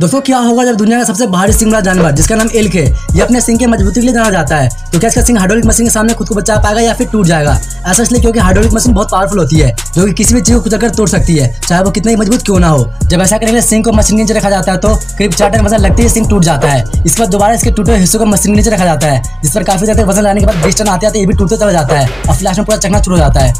दोस्तों, क्या होगा जब दुनिया का सबसे भारी सिंह वाला जानवर, जिसका नाम एल्क है, ये अपने सिंह के मजबूती के लिए जाना जाता है? तो क्या इसका सिंह हाइड्रोलिक मशीन के सामने खुद को बचा पाएगा या फिर टूट जाएगा? ऐसा इसलिए क्योंकि हाइड्रोलिक मशीन बहुत पावरफुल होती है, जो कि किसी भी चीज़ को कुचल तोड़ सकती है, चाहे वो कितनी मज़बूत क्यों ना हो। जब ऐसा करने के लिए सिंह को मशीन के नीचे रखा जाता है तो करीब चार टन वज़न लगती है सिंह टूट जाता है। इस पर दोबारा इसके टूटे हिस्सों को मशीन के नीचे रखा जाता है। जिस पर काफ़ी ज़्यादा वज़न लाने के बाद बीस टन आते आते ये भी टूटते चला जाता है और फ्लैश में पूरा चकना हो जाता है।